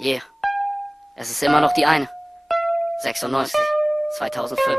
Yeah. Es ist immer noch die eine. 96. 2005.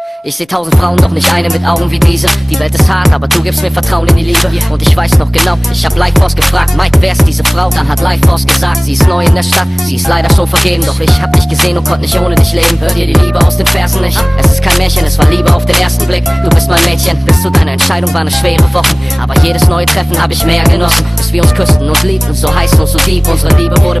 Ich seh tausend Frauen, doch nicht eine mit Augen wie diese. Die Welt ist hart, aber du gibst mir Vertrauen in die Liebe. Und ich weiß noch genau, ich hab Lifeforce gefragt, Mike, wer ist diese Frau? Dann hat Lifeforce gesagt, sie ist neu in der Stadt, sie ist leider schon vergeben. Doch ich hab dich gesehen und konnte nicht ohne dich leben. Hör dir die Liebe aus den Versen nicht. Es ist kein Märchen, es war Liebe auf den ersten Blick. Du bist mein Mädchen, bis zu deiner Entscheidung war eine schwere Woche. Aber jedes neue Treffen hab ich mehr genossen, bis wir uns küssten und liebten. So heiß und so deep, unsere Liebe wurde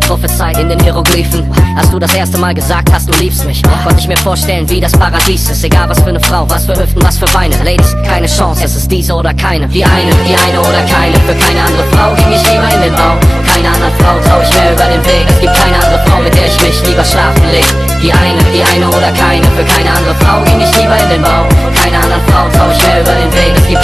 prophezeit in den Hieroglyphen. Als du das erste Mal gesagt hast, du liebst mich, konnte ich mir vorstellen, wie das Paradies ist. Egal was für eine Frau, was für Hüften, was für Beine. Ladies, keine Chance, es ist diese oder keine. Die eine, die eine oder keine. Für keine andere Frau ging ich lieber in den Bau. Keine andere Frau trau ich mehr über den Weg. Es gibt keine andere Frau, mit der ich mich lieber schlafen leg. Die eine, die eine oder keine. Für keine andere Frau ging ich lieber in den Bau. Keine andere Frau trau ich mehr über den Weg. Es gibt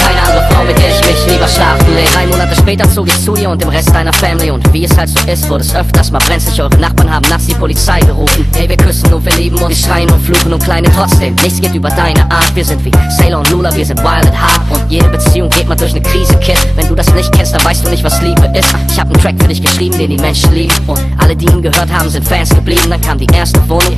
keine andere Frau, mit der ich mich lieber schlafen leg. Drei Monate später zog ich zu dir und dem Rest deiner Family. Und wie es halt so ist, wurde es öfters mal brenzlig. Eure Nachbarn haben nachts die Polizei gerufen. Hey, wir küssen und wir lieben uns. Wir schreien und fluchen und kleine trotzdem. Nichts geht über deine Art. Wir sind wie Sailor und Lula, wir sind wild and hard. Und jede Beziehung geht mal durch eine Krise, Kid. Wenn du das nicht kennst, dann weißt du nicht, was Liebe ist. Ich hab einen Track für dich geschrieben, den die Menschen lieben. Und alle, die ihn gehört haben, sind Fans geblieben. Dann kam die erste Wohnung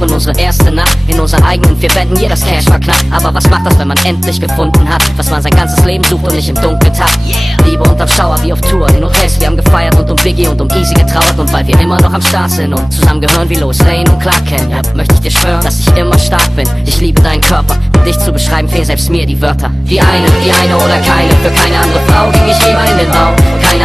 und unsere erste Nacht. In unseren eigenen vier Wänden, jedes Cash war knapp. Aber was macht das, wenn man endlich gefunden hat? Was man sein ganzes Leben sucht und nicht im Dunkeln tappt. Liebe unterm Schauer wie auf Tour. In Hotels, wir haben gefeiert und um Biggie und um Easy getrauert. Und weil wir immer noch am Start sind und zusammen gehören wie Lois Lane und Clark Kent, ja, möchte ich dir schwören, dass ich immer stark bin. Ich liebe deinen Körper. Um dich zu beschreiben, fehlen selbst mir die Wörter. Die eine, die eine oder keine. Für keine andere Frau ging ich lieber in den Bau. Keine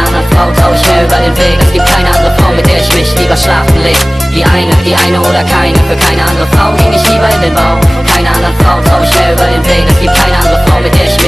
andere Frau trau ich mehr über den Weg. Es gibt keine andere Frau, mit der ich mich lieber schlafen leg. Die eine, die eine oder keine. Für keine andere Frau ging ich lieber in den Bau. Keine andere Frau trau ich mehr über den Weg. Es gibt keine andere Frau, mit der ich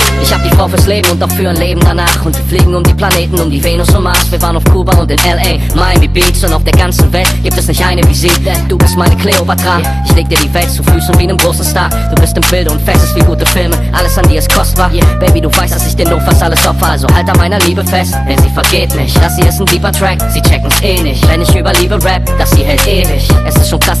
leg. Ich hab die Frau fürs Leben und auch für ein Leben danach. Und wir fliegen um die Planeten, um die Venus und Mars. Wir waren auf Kuba und in L.A., Miami Beach und auf der ganzen Welt gibt es nicht eine wie sie. Denn du bist meine Cleopatra. Ich leg dir die Welt zu Füßen wie einem großen Star. Du bist im Bild und fest wie gute Filme. Alles an dir ist kostbar. Baby, du weißt, dass ich nur fast alles opfer. Also halt an meiner Liebe fest, denn sie vergeht nicht. Das hier ist ein deeper Track, sie checken's eh nicht. Wenn ich über Liebe rap, das hier hält ewig. Es ist schon krass,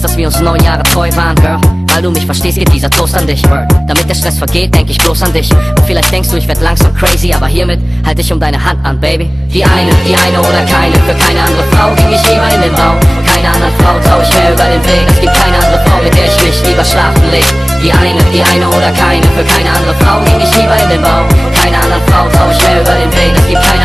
dass wir uns neun Jahre treu waren, Girl. Weil du mich verstehst, geht dieser Toast an dich. Damit der Stress vergeht, denk ich bloß an dich. Und vielleicht denkst du, ich werd langsam crazy, aber hiermit halt ich um deine Hand an, Baby. Die eine, die eine oder keine. Für keine andere Frau ging ich lieber in den Bau. Keine andere Frau trau ich mehr über den Weg. Es gibt keine andere Frau, mit der ich mich lieber schlafen leg. Die eine, die eine oder keine. Für keine andere Frau ging ich lieber in den Bau. Keine andere Frau trau ich mehr über den Weg. Es gibt keine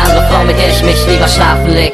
andere Frau, mit der ich mich lieber schlafen leg.